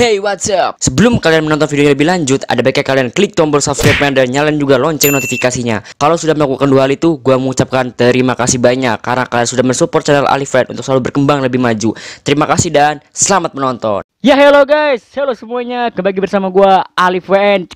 Hey what's up? Sebelum kalian menonton video lebih lanjut Ada baiknya kalian klik tombol subscribe dan nyalain juga lonceng notifikasinya. Kalau sudah melakukan dua hal itu Gua mengucapkan terima kasih banyak Karena kalian sudah mensupport channel Alifred Untuk selalu berkembang lebih maju. Terima kasih dan selamat menonton. Ya hello guys, hello semuanya. Kembali bersama gua Alif WN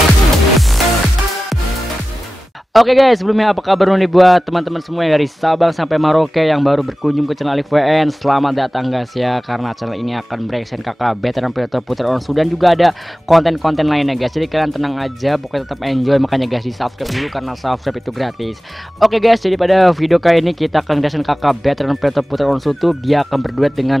Oke guys, sebelumnya apa kabar nih buat teman-teman semua yang dari Sabang sampai Maroke yang baru berkunjung ke channel Alif WN Selamat datang guys ya, karena channel ini akan bereaction kakak veteran piloto putra Onsu Dan juga ada konten-konten lainnya guys. Jadi kalian tenang aja, pokoknya tetap enjoy. Makanya guys di subscribe dulu karena subscribe itu gratis. Oke guys, jadi pada video kali ini kita akan reaction kakak veteran piloto putra Onsu tuh Dia akan berduet dengan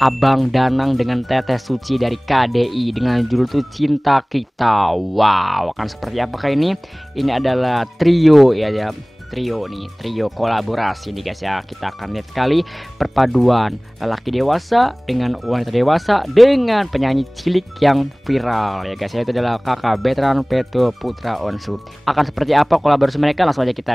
Abang Danang dengan Teteh Suci dari KDI dengan judul tuh Cinta Kita. Wow, akan seperti apakah ini? Ini adalah trio ya ya. Trio nih trio kolaborasi nih guys ya. Kita akan lihat sekali perpaduan lelaki dewasa dengan wanita dewasa dengan penyanyi cilik yang viral ya guys ya. Itu adalah kakak veteran Peto Putra Onsu. Akan seperti apa kolaborasi mereka? Langsung aja kita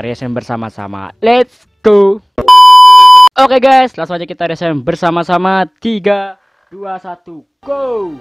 reaction bersama-sama. Let's go Oke guys, langsung aja kita reaction bersama-sama 3 2 1 go.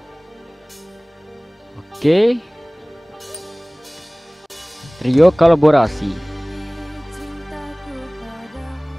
Oke. Trio kolaborasi.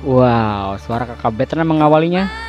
Wow, suara kakak veteran mengawalinya.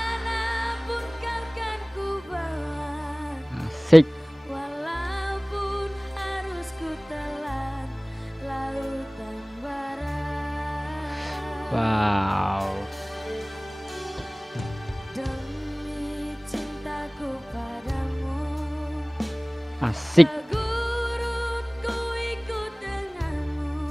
Asik.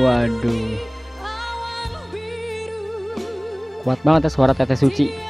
Waduh. Kuat banget ya suara Teteh Suci.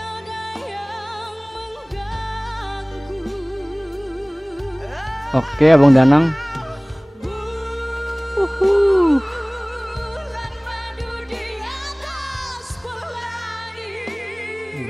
Oke, Abang Danang. Uhuh.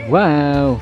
Wow.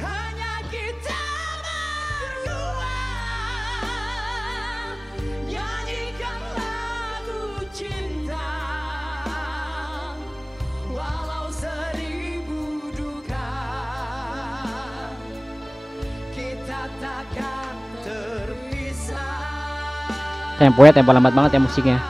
Tempo ya, tempo lambat banget ya musiknya.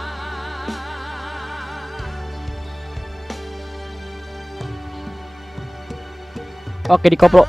Oke, dikoplo.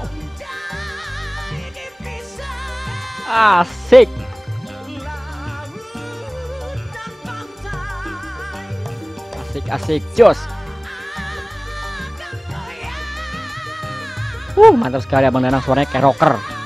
Asik. Asik, asik, jos. Uh, mantap sekali Abang Danang suaranya kayak rocker.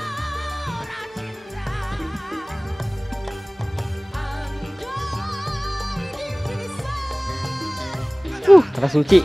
Suci.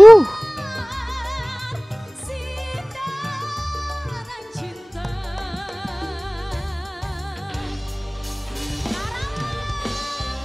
Uh.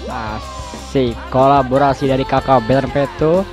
Asik kolaborasi dari kakak Better Peto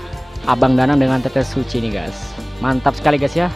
Abang Danang dengan Teteh Suci nih guys Mantap sekali guys ya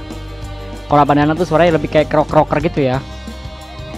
kalau Abang Danang tuh suaranya lebih kayak rocker gitu ya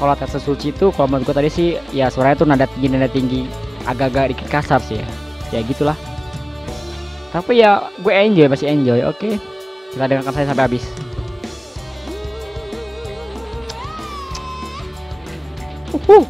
kalau Teteh Suci itu kalau menurut gue tadi sih ya suaranya tuh nada tinggi nada tinggi. Agak-agak dikit kasar sih ya. Ya gitulah. Tapi ya gue enjoy masih enjoy. Oke kita dengarkan saya sampai habis. Uhuh.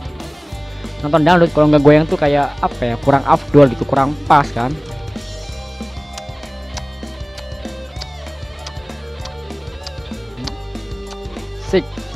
nonton dangdut kalau nggak goyang tuh kayak apa ya kurang afdol gitu kurang pas kan. Sik.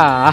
Hah.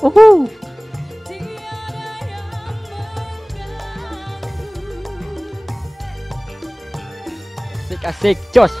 Uhu. Asik asik, jos.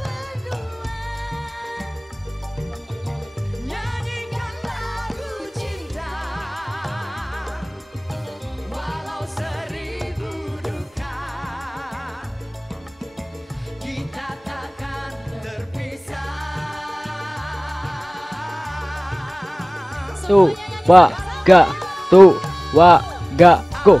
Tuh, wa, ga, tuh, wa, ga, go.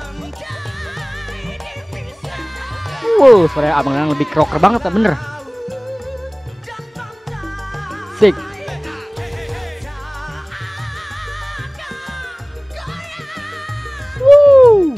Wow, suara abang yang lebih rocker banget, bener. Sik. Woo.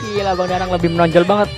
Gila Bang Danang lebih menonjol banget.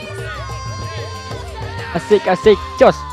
Asik asik, cos.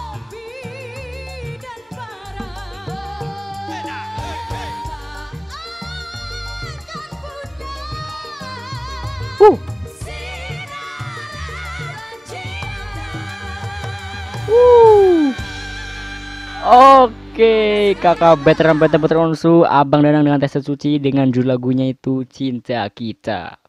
Oke, kakak veteran veteran veteran unsu, abang danang dengan tes suci dengan judul lagunya itu cinta kita.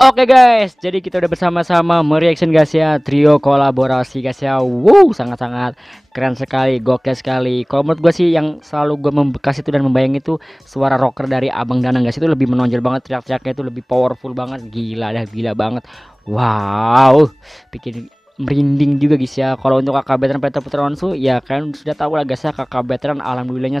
Oke guys, jadi kita udah bersama-sama mereaction guys ya trio kolaborasi guys ya. Wow, sangat-sangat keren sekali, gokil sekali. Kalau menurut gue sih yang selalu gue membekas itu dan membayang itu suara rocker dari Abang Danang guys itu lebih menonjol banget, teriak-teriaknya itu lebih powerful banget, gila dah, gila banget. Wow, bikin merinding juga guys ya. Kalau untuk kakak veteran Peter Putra Onsu ya kan sudah tahu lah guys ya kakak veteran alhamdulillahnya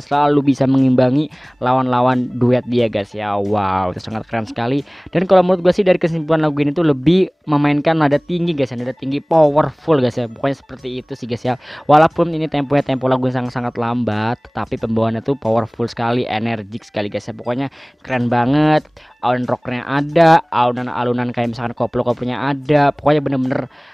selalu bisa mengimbangi lawan-lawan duet dia guys ya. Wow itu sangat keren sekali. Dan kalau menurut gue sih dari kesimpulan lagu ini tuh lebih memainkan nada tinggi guys ya nada tinggi powerful guys ya. Pokoknya seperti itu sih guys ya. Walaupun ini temponya tempo lagu yang sangat-sangat lambat tapi pembawaannya tuh powerful sekali energik sekali guys ya. Pokoknya keren banget alunan rocknya ada alunan-alunan kayak misalkan koplo-koplonya ada. Pokoknya bener-bener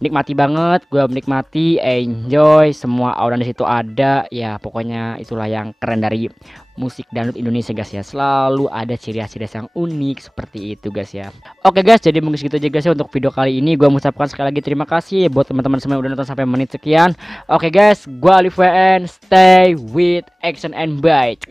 nikmati banget gue menikmati enjoy semua aura di situ ada. Ya pokoknya itulah yang keren dari musik dangdut Indonesia guys ya. Selalu ada ciri khas-ciri yang unik seperti itu guys ya. Oke guys jadi mungkin segitu aja guys ya untuk video kali ini. Gue mengucapkan sekali lagi terima kasih buat teman-teman semua yang udah nonton sampai menit sekian. Oke guys gue Alif WN stay with action and bite.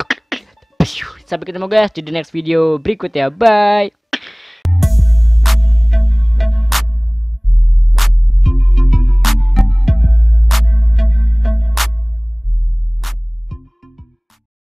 Sampai ketemu guys di the next video berikut ya bye